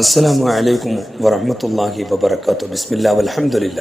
അസ്സലാമു അലൈക്കും വറഹ്മത്തുള്ളാഹി വബറകാതുഹു. ബിസ്മില്ലാ വലഹമുല്ല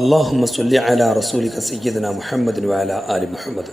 അല്ലാഹുമ്മ സ്വല്ലി അല റസൂലിക സയ്യിദന മുഹമ്മദിൻ വാല അലി മുഹമ്മദ്.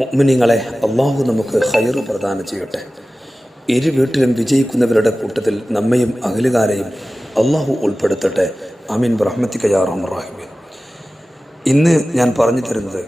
മുഅ്മിനീങ്ങളെ അള്ളാഹു നമുക്ക് ഹൈർ പ്രദാനം ചെയ്യട്ടെ. ഇരു വീട്ടിലും വിജയിക്കുന്നവരുടെ കൂട്ടത്തിൽ നമ്മയും അഖിലുകാരെയും അള്ളാഹു ഉൾപ്പെടുത്തട്ടെ. അമീൻ ബ്രഹ്മത്തി യാ ഇന്ന് ഞാൻ പറഞ്ഞു തരുന്നത്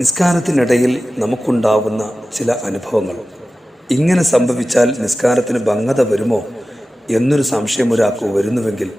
നിസ്കാരത്തിനിടയിൽ നമുക്കുണ്ടാവുന്ന ചില അനുഭവങ്ങൾ. ഇങ്ങനെ സംഭവിച്ചാൽ നിസ്കാരത്തിന് ഭംഗത വരുമോ എന്നൊരു സംശയം ഒരാൾക്ക് വരുന്നുവെങ്കിൽ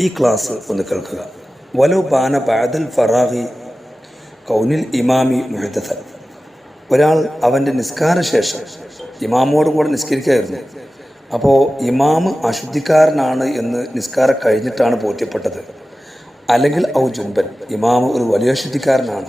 ഈ ക്ലാസ് ഒന്ന് കേൾക്കുക. വലോ ബാന ബാദൽ ഫറാഹി കൗനിൽ ഇമാമി മുഹദ്ദ ഒരാൾ അവന്റെ നിസ്കാരശേഷം ഇമാമോട് കൂടെ നിസ്കരിക്കുകയായിരുന്നു. അപ്പോൾ ഇമാമ് അശുദ്ധിക്കാരനാണ് എന്ന് നിസ്കാരം കഴിഞ്ഞിട്ടാണ് ബോധ്യപ്പെട്ടത്. അല്ലെങ്കിൽ ഔ ജുൻബൻ ഇമാമ് ഒരു വലിയ അശുദ്ധിക്കാരനാണ്.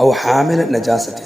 ഔ ഹാമിൽ നജാസത്തി.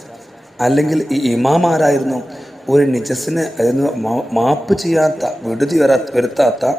അല്ലെങ്കിൽ ഈ ഇമാമാരായിരുന്നു? ഒരു നിജസ്സിന് അതിന് മാപ്പ് ചെയ്യാത്ത വിടുതി വരാ വരുത്താത്ത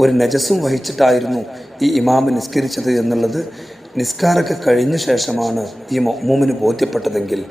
ഒരു നജസ്സും വഹിച്ചിട്ടായിരുന്നു ഈ ഇമാമ് നിസ്കരിച്ചത് എന്നുള്ളത് നിസ്കാരമൊക്കെ കഴിഞ്ഞ ശേഷമാണ് ഈ മൊമൂമിന് ബോധ്യപ്പെട്ടതെങ്കിൽ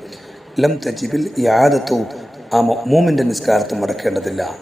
ലം തജീബിൽ യാദത്വവും ആ മൊമൂമിന്റെ നിസ്കാരത്തെ മടക്കേണ്ടതില്ല.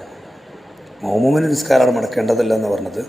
മൊമൂമിന്റെ നിസ്കാരമാണ് മടക്കേണ്ടതില്ല എന്ന് പറഞ്ഞത്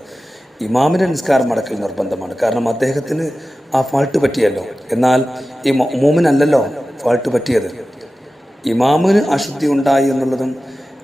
ഇമാമിന്റെ നിസ്കാരം മടക്കൽ നിർബന്ധമാണ്. കാരണം അദ്ദേഹത്തിന് ആ ഫാൾട്ട് പറ്റിയല്ലോ. എന്നാൽ ഈ മൊമൂമിനല്ലല്ലോ ഫാൾട്ട് പറ്റിയത്. ഇമാമിന് അശുദ്ധി ഉണ്ടായി എന്നുള്ളതും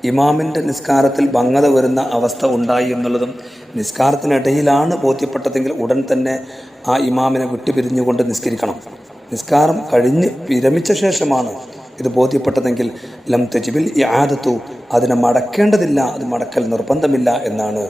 ഇമാമിന്റെ നിസ്കാരത്തിൽ ഭംഗത വരുന്ന അവസ്ഥ ഉണ്ടായി എന്നുള്ളതും നിസ്കാരത്തിനിടയിലാണ് ബോധ്യപ്പെട്ടതെങ്കിൽ ഉടൻ തന്നെ ആ ഇമാമിനെ വിട്ടുപിരിഞ്ഞുകൊണ്ട് നിസ്കരിക്കണം. നിസ്കാരം കഴിഞ്ഞ് വിരമിച്ച ശേഷമാണ് ഇത് ബോധ്യപ്പെട്ടതെങ്കിൽ ലം തെജിബിൽ ഈ ആദത്തു അതിനെ മടക്കേണ്ടതില്ല അത് മടക്കൽ നിർബന്ധമില്ല എന്നാണ്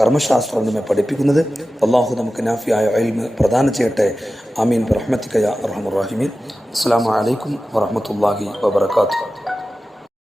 കർമ്മശാസ്ത്രം നമ്മെ പഠിപ്പിക്കുന്നത്. അള്ളാഹു നമുക്ക് നാഫിയായ അയൽമ് പ്രദാനം ചെയ്യട്ടെ. അമീൻ റഹ്മത്തിക്കയ റഹമുറാഹിമീൻ അസ്സാം വലൈക്കും വറഹമത്തല്ലാഹി വബർക്കാത്തു